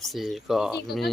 FC ก็มี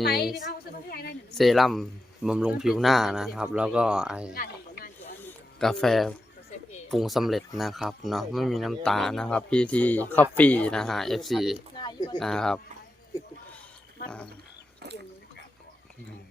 เซรั่มบำรุงผิวหน้านะครับ แล้วก็ไอกาแฟปรุงสำเร็จนะครับเนาะไม่มีน้ำตาลนะครับ พี่ที่คอฟฟี่นะฮะ FC นะครับอ่าอืม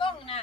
กล้องนะ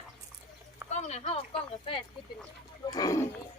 กล้องนะเขาเอากล้องกาแฟที่เป็นลูกนี้แล้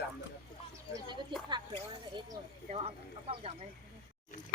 กล้องที่มีลำเดี๋ยวฉันก็คิดภาเดี๋ยวอาเอ็ดนู่นเดี๋ยวเอาเอากล้องอย่างไป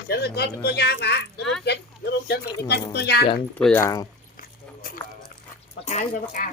เขียนเลยก่อนเป็นตัวอย่างนะเดี๋ยวผมเขียนเดี๋ยวผมเขียนเป็นการเป็นตัวอย่างเขียนตัวอย่างปากกาใช่ปากกา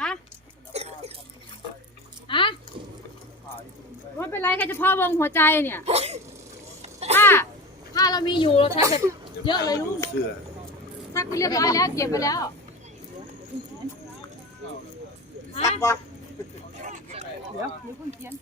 อะอะไม่เป็นไรแค่เฉพาะวงหัวใจเนี่ยถ้าถ้าเรามีอยู่เราใช้แบบเยอะเลยลูกซักไปเรียบร้อยแล้วเก็บไปแล้ว สักวะ เดี๋ยวเดี๋ยวคุณเขียน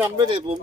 จำไม่ได้ผม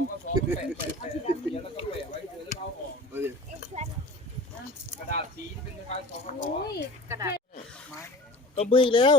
อุ้ยกระดาษกระดาษก็เบื่อแล้ว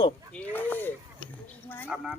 อาบน้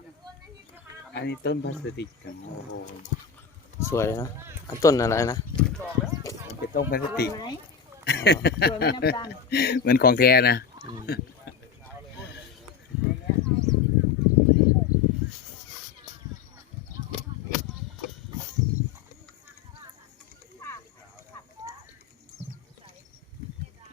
ำอันนี้ต้นพลาสติกกันโอ้โหสวยนะอันต้นอะไรนะเป็นต้นพลาสติกเหมือนของแท้นะ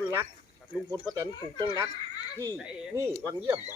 ต้นรักลุงพลป้าแตนปลูกต้นรักที่นี่วังเยี่ยมบ่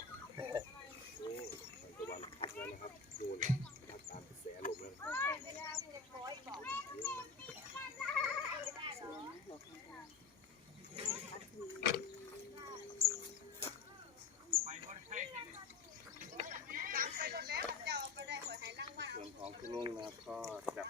วนของคุณลุงนะครับก็จับ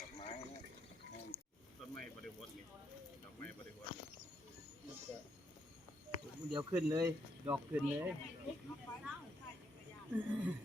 ดอกไม้นะต้นไม้บริวารนี่ดอกไม้บริวารเดี๋ยวขึ้นเลย ดอกขึ้นเลย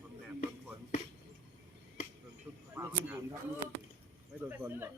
ต้นแหนมต้นฝนต้นชุดไม่ขึ้นฝนครับไม่โดนฝนหรอก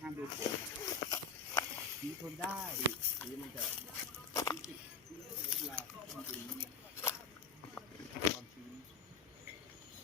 ห้ามโดนฝนสีทนได้สีมันจะ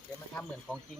เดี๋ยวมันทำเหมือนของจริง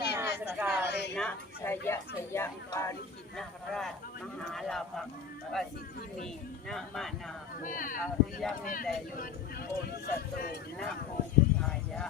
สการเรนะชยะชยะปาริจิตนาคราช มหาลาภปสิทธิเมนะมานาโมอาริยเมตโยโพธิสัตโตนะโมพุทธายะ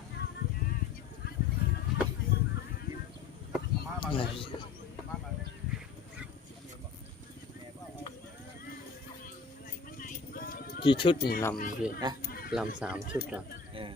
กี่ชุดนี่ลำพี่นะลำสามชุดเหรอเออ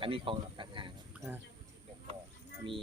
อันนี้ของต่างหากอะ มี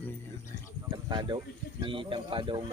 มีอะไรจำปาดกมีจำปาดง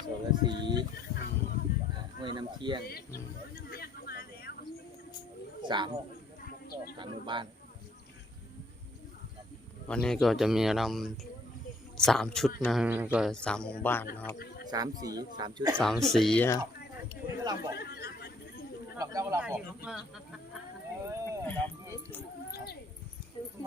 โสระสีอืมอ่าห้วยน้ำเที่ยงอืมสามสามหมู่บ้านวันนี้ก็จะมีลำสามชุดนะฮะก็สามหมู่บ้านนะครับสามสีสามชุดสามสีนะ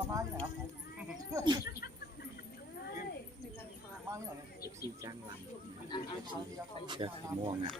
สีจ้า ซีจางลำเชือสีม่วงอะ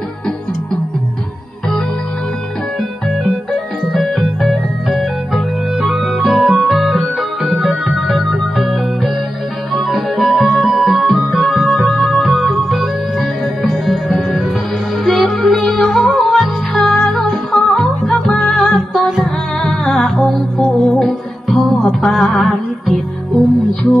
ู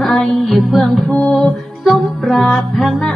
ให้เฟื่องฟูสมปรารถนา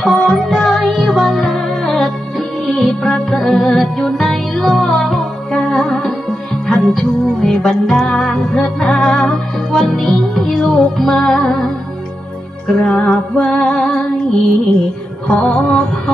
ขอในวันเลิศที่ประเสริฐอยู่ในโลกกาท่านช่วยบรรดาเถิดนาวันนี้ลูกมากราบไหว้ขอพร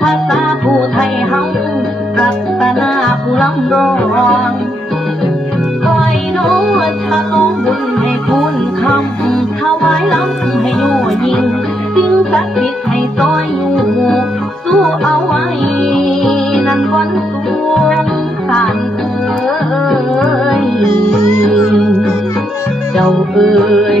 เจ้าเอ๋ย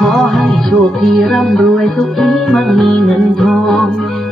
ขอให้โชคดีร่ำรวยสุขีมั่งมีเงินทอง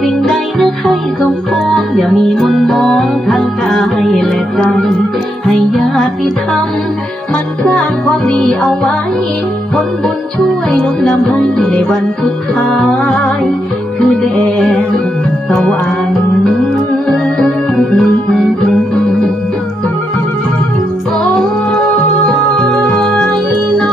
สิ่งใดนึกให้สมปองอย่ามีมนมองทั้งกายและใจ ให้ญาติธรรม สร้างความดีเอาไว้คนบุญช่วยนุนนำให้ในวันสุดท้าย คือแดงสว่าง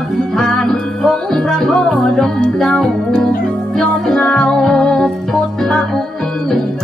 ระทับทานองค์พระโคดมเจ้ายอมเงาพุทธองค์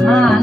ทาน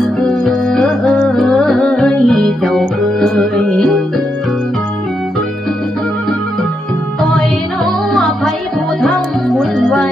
เอ้ยเจ้าเอ้ยโอ้ยน้อไผผู้ทำบุญไว้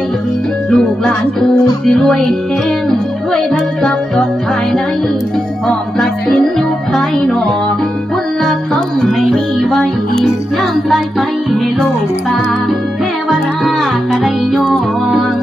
ลูกหลานกูสิรวยแห้งรวยทั้งทรัพย์ดอกภายในหอมตักสินอยู่ภายนอกคุณธรรมให้มีไว้ย่ามตายไป ลูกตาเทวดากระไดยอง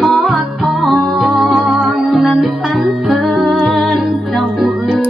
ขอทองนั้นสันเสริเจ้าเอ๋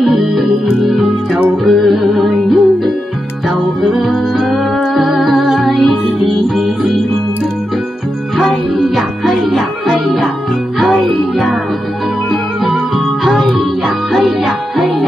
ยเจ้าเอ๋ยเจ้าเอ๋ยให้อยากให้อยากให้อยากให้อยากให้อยากให้อยากให้ย